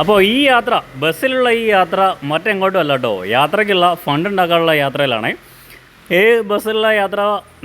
അപ്പോൾ ഈ യാത്ര ബസ്സിലുള്ള ഈ യാത്ര മറ്റെങ്ങോട്ടും അല്ല കേട്ടോ യാത്രയ്ക്കുള്ള ഫണ്ട് ഉണ്ടാക്കാനുള്ള യാത്രയിലാണ്. ഈ ബസ്സിലുള്ള യാത്ര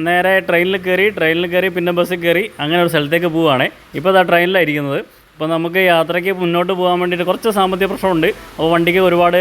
നേരെ ട്രെയിനിൽ കയറി ട്രെയിനിൽ കയറി പിന്നെ ബസ്സിൽ കയറി അങ്ങനെ ഒരു സ്ഥലത്തേക്ക് പോവുകയാണ് ഇപ്പോൾ അതാ ട്രെയിനിലായിരിക്കുന്നത്. അപ്പോൾ നമുക്ക് യാത്രയ്ക്ക് മുന്നോട്ട് പോകാൻ വേണ്ടിയിട്ട് കുറച്ച് സാമ്പത്തിക പ്രശ്നമുണ്ട്. അപ്പോൾ വണ്ടിക്ക് ഒരുപാട്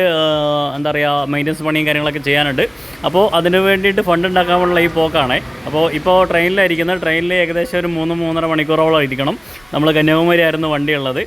എന്താ പറയുക മെയിന്റനൻസ് പണിയും കാര്യങ്ങളൊക്കെ ചെയ്യാനുണ്ട്. അപ്പോൾ അതിന് വേണ്ടിയിട്ട് ഫണ്ട് ഉണ്ടാക്കാനുള്ള ഈ പോക്കാണ്. അപ്പോൾ ഇപ്പോൾ ട്രെയിനിലായിരിക്കുന്നത്. ട്രെയിനിൽ ഏകദേശം ഒരു മൂന്ന് മൂന്നര മണിക്കൂറോളം ഇരിക്കണം. നമ്മൾ കന്യാകുമാരി ആയിരുന്നു വണ്ടിയുള്ളത്.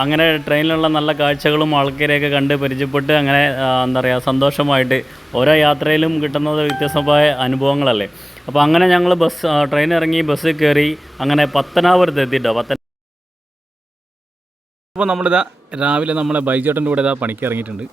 അങ്ങനെ ട്രെയിനിലുള്ള നല്ല കാഴ്ചകളും ആൾക്കാരെയൊക്കെ കണ്ട് പരിചയപ്പെട്ട് അങ്ങനെ എന്താ പറയുക സന്തോഷമായിട്ട് ഓരോ യാത്രയിലും കിട്ടുന്നത് വ്യത്യസ്തമായ അനുഭവങ്ങളല്ലേ. അപ്പോൾ അങ്ങനെ ഞങ്ങൾ ബസ് ട്രെയിൻ ഇറങ്ങി ബസ്സിൽ കയറി അങ്ങനെ പത്തനാപുരത്ത് എത്തിയിട്ടോ പത്തന അപ്പോൾ നമ്മളിതാ രാവിലെ നമ്മളെ ബൈജേട്ടന്റെ കൂടെ ഇതാ പണിക്ക് ഇറങ്ങിയിട്ടുണ്ട്.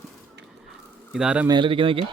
ഇതാരാ മേലിരിക്കുന്നേക്ക്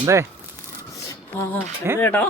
എന്തേ? ചേട്ടാ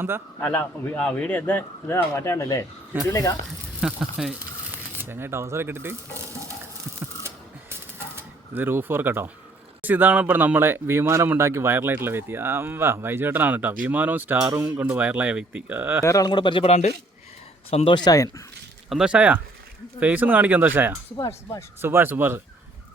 എന്താ? അല്ല ആ വീഡിയോ ഇത് ഇതാ മാറ്റാണ്ടല്ലേ ചെങ്ങായിട്ട് അവസരം ഇട്ടിട്ട്. ഇത് റൂഫ് വർക്ക് കേട്ടോ ഇതാണ് ഇപ്പോൾ നമ്മളെ വിമാനം ഉണ്ടാക്കി വൈറലായിട്ടുള്ള വ്യക്തി. ആ, വാ വൈജേട്ടനാണ് കേട്ടോ വിമാനവും സ്റ്റാറും കൊണ്ട് വൈറലായ വ്യക്തി. വേറെ ആളും കൂടെ പരിചയപ്പെടാണ്ട്. സന്തോഷ് ചായൻ. സന്തോഷ് ചായ? ഫേസ് ഒന്ന് കാണിക്കും സന്തോഷ് ചായ. സുഭാഷ് സുഭാഷ്. സുഭാഷ്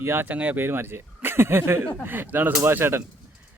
ഈ ആ ചങ്ങായ പേര് മാറിച്ചേ ഇതാണ് സുഭാഷ് ചേട്ടൻ